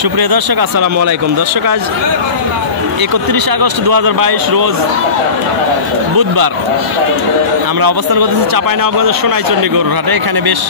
সুপ্রিয় দর্শক আসসালামু আলাইকুম। দর্শক আজ একত্রিশে আগস্ট দু হাজার বাইশ রোজ বুধবার। আমরা অবস্থান করতেছি চাপাই নবাবগঞ্জের সোনাইচন্ডী গরুর হাটে। এখানে বেশ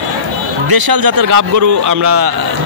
দেশাল জাতের গাব গরু আমরা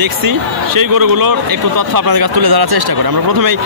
দেখছি। সেই গরুগুলোর একটু তথ্য আপনাদের কাছে তুলে ধরার চেষ্টা করি। আমরা প্রথমেই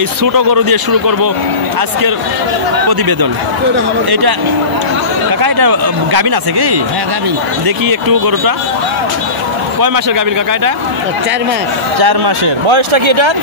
এই ছোটো গরু দিয়ে শুরু করব আজকের প্রতিবেদন। এটা কাকা এটা গাবিন আছে কি? হ্যাঁ দেখি একটু গরুটা। কয় মাসের গাবিন কাকা এটা? চার মাস। চার মাসের। বয়সটা কি এটার?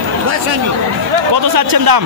কত চাচ্ছেন দাম?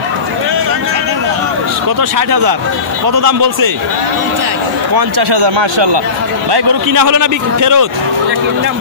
কত? ষাট হাজার। কত দাম বলছে? পঞ্চাশ হাজার মার্শাল্লাহ ভাই গরু কিনা হলো না ফেরত?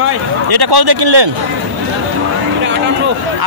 ভাই। এটা কত দিয়ে কিনলেন?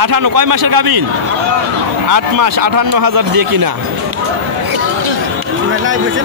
আঠান্ন কয় মাসের গাবিন আট মাস আটান্ন হাজার দিয়ে কিনা।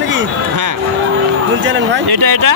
নাকি? হ্যাঁ। এটা এটা?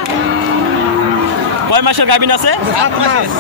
কয় মাসের গাবিন আছে?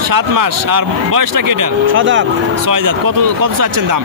সাত মাস। আর বয়সটা কি এটার? ছয় হাজার কত কত চাচ্ছেন দাম?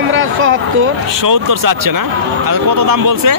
আমরা সত্তর। চাচ্ছে না? আর কত দাম বলছে?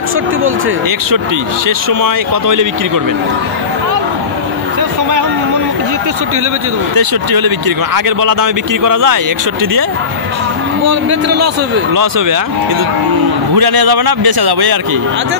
একষট্টি বলছে। একষট্টি। শেষ সময় কত হলে বিক্রি করবেন? তেষট্টি হলে বিক্রি করবেন। আগের বলা দামে বিক্রি করা যায়? একষট্টি দিয়ে? বেচলে লস হবে। লস হবে হ্যাঁ? কিন্তু ঘুরে নিয়ে যাবে না বেঁচে যাবে আর কি। আচ্ছা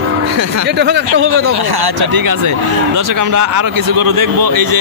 একটা হবে তখন। আচ্ছা ঠিক আছে। দর্শক আমরা আরও কিছু গরু দেখব। এই যে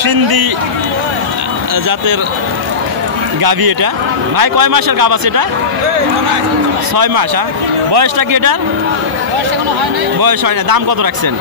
সিন্ধি জাতের গাভি এটা। ভাই কয় মাসের গাভ আছে এটা? ছয় মাস হ্যাঁ? বয়সটা কি এটার? বয়স হয় না দাম কত রাখছেন?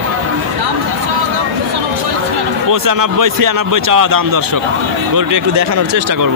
পঁচানব্বই ছিয়ানব্বই চাওয়া দাম দর্শক। গরুটি একটু দেখানোর চেষ্টা করব।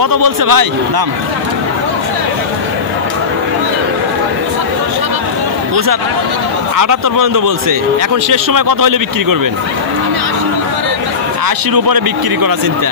কত বলছে ভাই? দাম? পঁচাত আটাত্তর পর্যন্ত বলছে। এখন শেষ সময় কত হলে বিক্রি করবেন? আশির উপরে বিক্রি করা চিন্তা।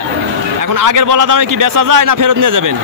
এখন আগের বলা দামে কি বেচা যায় না ফেরত নিয়ে যাবেন?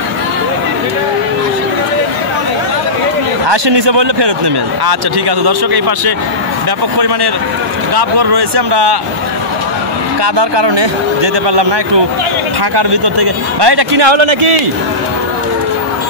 আশির নিচে বললে ফেরত নেবেন। আচ্ছা ঠিক আছে। দর্শক, এই পাশে ব্যাপক পরিমাণের গাবঘর রয়েছে। আমরা কাদার কারণে যেতে পারলাম না, একটু ফাঁকার ভিতর থেকে। ভাই, এটা কিনা হলো নাকি?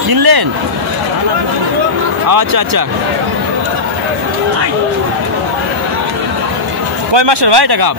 কিনলেন? আচ্ছা আচ্ছা। কয় মাসের ভাই এটা গাব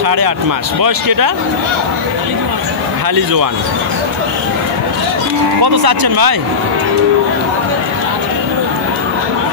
সাড়ে আট মাস। বয়স কি এটা? হালি জোয়ান কত চাচ্ছেন ভাই?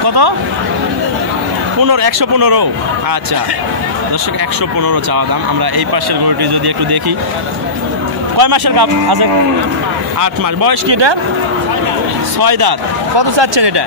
কত? পনেরো, একশো পনেরো। আচ্ছা দর্শক, একশো পনেরো চাওয়া দাম। আমরা এই পাশের গরুটি যদি একটু দেখি। কয় মাসের কাপ আছে? আট মাস। বয়স কি এটা? ছয় দাঁত। কত চাচ্ছেন এটা?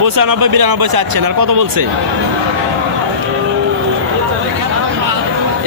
পঁচানব্বই, বিরানব্বই চাচ্ছেন। আর কত বলছে?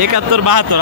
একাত্তর, বাহাত্তর?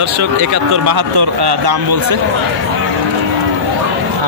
দর্শক, একাত্তর, বাহাত্তর দাম বলছে।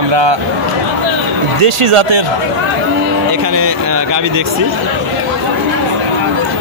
আমরা দেশি জাতের এখানে গাভী দেখছি।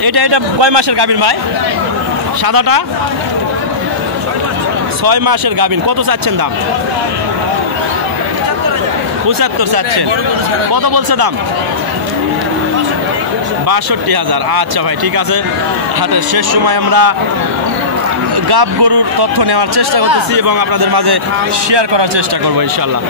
এটা এটা কয় মাসের গাভীর ভাই? সাদাটা? ছয় মাসের গাভিন কত চাচ্ছেন দাম? পঁচাত্তর চাচ্ছেন। কত বলছে দাম? বাষট্টি হাজার। আচ্ছা ভাই, ঠিক আছে। হাটের শেষ সময় আমরা গাব গরুর তথ্য নেওয়ার চেষ্টা করতেছি এবং আপনাদের মাঝে শেয়ার করার চেষ্টা করব ইনশাল্লাহ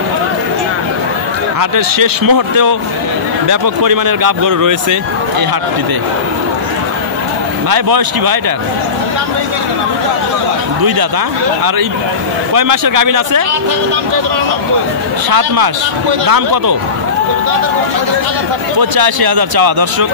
হাটের শেষ মুহূর্তেও ব্যাপক পরিমাণের গাব গরু রয়েছে এই হাটটিতে। ভাই, বয়স কি ভাই এটার? দুই দাঁত হ্যাঁ? আর এই কয় মাসের গাভিন আছে? সাত মাস। দাম কত? পঁচাশি হাজার চাওয়া। দর্শক,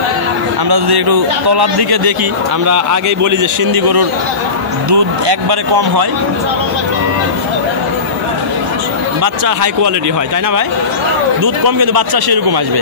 আমরা যদি একটু তলার দিকে দেখি, আমরা আগেই বলি যে সিন্ধি গরুর দুধ একবারে কম হয়। বাচ্চা হাই কোয়ালিটি হয়, তাই না ভাই? দুধ কম কিন্তু বাচ্চা সেরকম আসবে।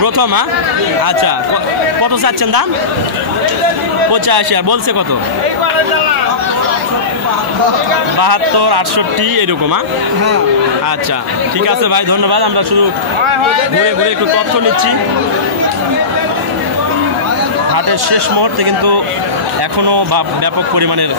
প্রথম হ্যাঁ? আচ্ছা কত চাচ্ছেন দাম? পঁচাশি, আর বলছে কত? বাহাত্তর, আটষট্টি, এরকম হ্যাঁ? আচ্ছা ঠিক আছে ভাই, ধন্যবাদ, আমরা শুধু ঘুরে ঘুরে একটু তথ্য নিচ্ছি। হাটের শেষ মুহূর্তে কিন্তু এখনও ব্যাপক পরিমাণের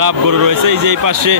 গাব গরু রয়েছে। এই যে এই পাশে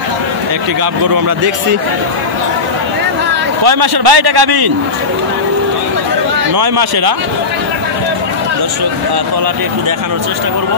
একটি গাব গরু আমরা দেখছি। কয় মাসের ভাই এটা গাবিন নয় মাসেরা দর্শক তলাটি একটু দেখানোর চেষ্টা করব।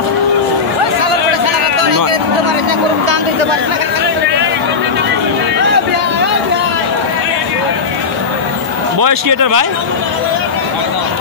বয়স কি এটার ভাই?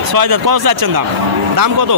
ছয় দাঁত। কত চাচ্ছেন দাম? দাম কত?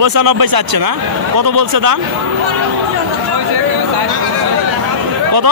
পঁচানব্বই চাচ্ছে না কত বলছে দাম? কত?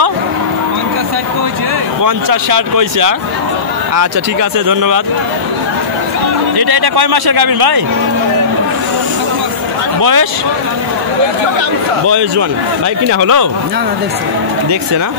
পঞ্চাশ ষাট কইছে আচ্ছা ঠিক আছে ধন্যবাদ। এটা এটা কয় মাসের গাভীর ভাই? বয়স? বয়স জোয়ান ভাই কিনা হলো? দেখছে। না?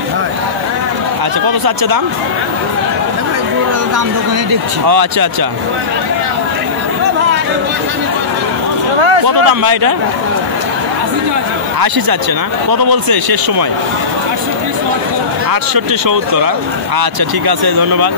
আচ্ছা কত চাচ্ছে দাম? দাম দোকানে দেখছি। ও আচ্ছা আচ্ছা। কত দাম ভাই এটা? আশি চাচ্ছে না? কত বলছে শেষ সময়? আটষট্টি সত্তর। আচ্ছা ঠিক আছে ধন্যবাদ।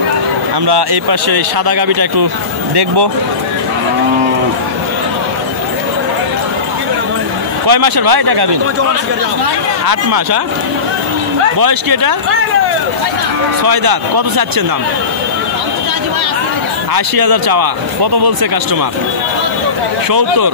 আমরা এই পাশে সাদা গাবিটা একটু দেখব। কয় মাসের ভাই এটা গাবি? আট মাস হ্যাঁ বয়স কি এটা? ছয় দাঁত। কত চাচ্ছেন দাম? আশি হাজার চাওয়া। কত বলছে কাস্টমার সত্তর।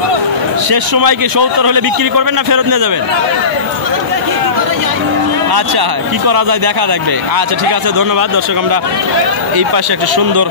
শেষ সময় কি সত্তর হলে বিক্রি করবেন না ফেরত নিয়ে যাবেন? আচ্ছা কি করা যায় দেখা রাখবে আচ্ছা ঠিক আছে ধন্যবাদ। দর্শক আমরা এই পাশে একটা সুন্দর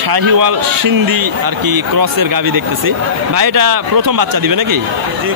শাহিওয়াল সিন্ধি আর কি ক্রসের গাবি দেখতেছি। ভাই এটা প্রথম বাচ্চা দিবে নাকি?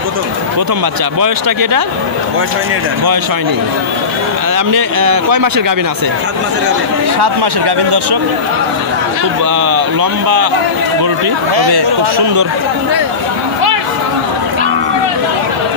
প্রথম। প্রথম বাচ্চা। বয়সটা কি এটা? বয়স হয়নি এটা। বয়স হয়নি। আপনি কয় মাসের গাভিন আছে? সাত মাসের সাত মাসের গাভিন দর্শক। খুব লম্বা গরুটি তবে খুব সুন্দর।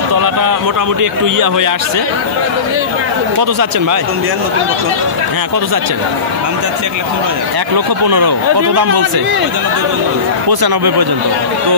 তলাটা মোটামুটি একটু ইয়া হয়ে আসছে। কত চাচ্ছেন ভাই? হ্যাঁ কত চাচ্ছেন? দাম এক লক্ষ পনেরো কত দাম বলছে? পঁচানব্বই পর্যন্ত। পঁচানব্বই পর্যন্ত। তো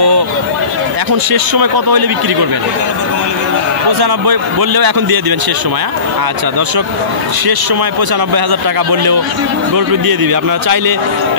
এখন শেষ সময় কত হলে বিক্রি করবেন। পঁচানব্বই বললেও এখন দিয়ে দিবেন শেষ সময় হ্যাঁ? আচ্ছা দর্শক শেষ সময় পঁচানব্বই হাজার টাকা বললেও গরুটি দিয়ে দিবে। আপনারা চাইলে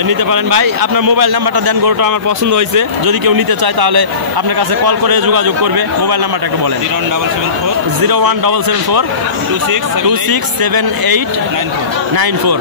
নিতে পারেন। ভাই আপনার মোবাইল নাম্বারটা দেন গরুটা আমার পছন্দ হয়েছে। যদি কেউ নিতে চায় তাহলে আপনার কাছে কল করে যোগাযোগ করবে। মোবাইল নাম্বারটা একটু বলেন। Zero double seven four zero one double seven four two six two six seven eight nine four. Nine four.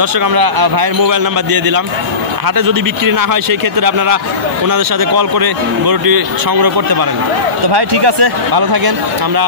দর্শক আমরা ভাইয়ের মোবাইল নাম্বার দিয়ে দিলাম। হাটে যদি বিক্রি না হয় সেই ক্ষেত্রে আপনারা ওনাদের সাথে কল করে গরুটি সংগ্রহ করতে পারেন। তো ভাই ঠিক আছে ভালো থাকেন। আমরা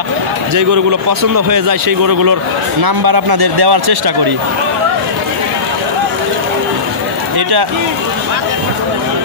যে গরুগুলো পছন্দ হয়ে যায়, সেই গরুগুলোর নাম্বার আপনাদের দেওয়ার চেষ্টা করি। এটা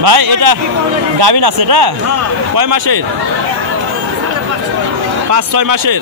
ভাই, এটা গাভিন আছে, এটা? কয় মাসের? পাঁচ, ছয় মাসের।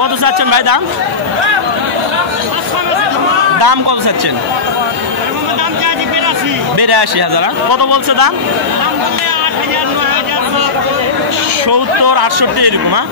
কত চাচ্ছেন ভাই দাম? দাম কত চাচ্ছেন? বেড়ে বিরাশি হাজার কত বলছে দাম? সত্তর আটষট্টি এরকম হ্যাঁ?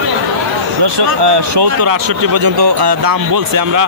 দর্শক সত্তর আটষট্টি পর্যন্ত দাম বলছে। আমরা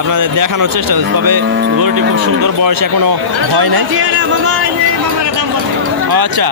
আপনাদের দেখানোর চেষ্টা করছি, তবে গরুটি খুব সুন্দর বয়স এখনও হয় নাই। আচ্ছা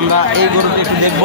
আমরা এই গরুটি একটু দেখব।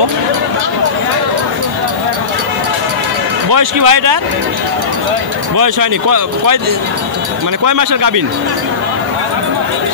বয়স কি ভাই এটা? বয়স হয়নি। কয় মানে কয় মাসের গাবিন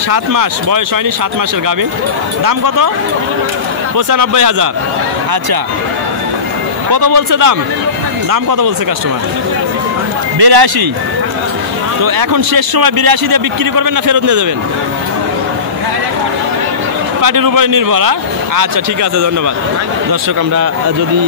সাত মাস, বয়স হয়নি, সাত মাসের গাবিন দাম কত? পঁচানব্বই হাজার। আচ্ছা। কত বলছে দাম? দাম কত বলছে কাস্টমার বিরাশি। তো এখন শেষ সময় বিরাশি দিয়ে বিক্রি করবেন না ফেরত নিয়ে যাবেন? পার্টির উপরে নির্ভর হ্যাঁ? আচ্ছা ঠিক আছে, ধন্যবাদ। দর্শক, আমরা যদি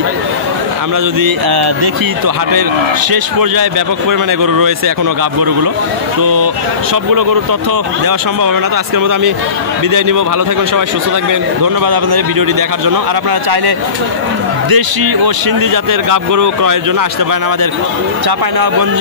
আমরা যদি দেখি, তো হাটের শেষ পর্যায়ে ব্যাপক পরিমাণে গরু রয়েছে এখনও গাব গরুগুলো। তো সবগুলো গরুর তথ্য দেওয়া সম্ভব হবে না। তো আজকের মতো আমি বিদায় নিব। ভালো থাকবেন সবাই, সুস্থ থাকবেন। ধন্যবাদ আপনাদের ভিডিওটি দেখার জন্য। আর আপনারা চাইলে দেশি ও সিন্ধি জাতের গাব গরু ক্রয়ের জন্য আসতে পারেন আমাদের চাঁপাইনগঞ্জ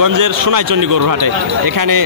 গঞ্জের সোনাইচন্ডী গরুর হাটে। এখানে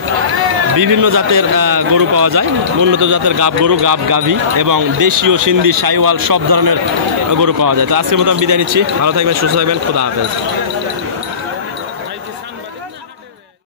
বিভিন্ন জাতের গরু পাওয়া যায়। উন্নত জাতের গাব গরু, গাব গাভী এবং দেশীয় সিন্ধি, সাইওয়াল সব ধরনের গরু পাওয়া যায়। তো আজকের মতো আমি বিদায় নিচ্ছি। ভালো থাকবেন, সুস্থ থাকবেন, খোদা হাফেজ।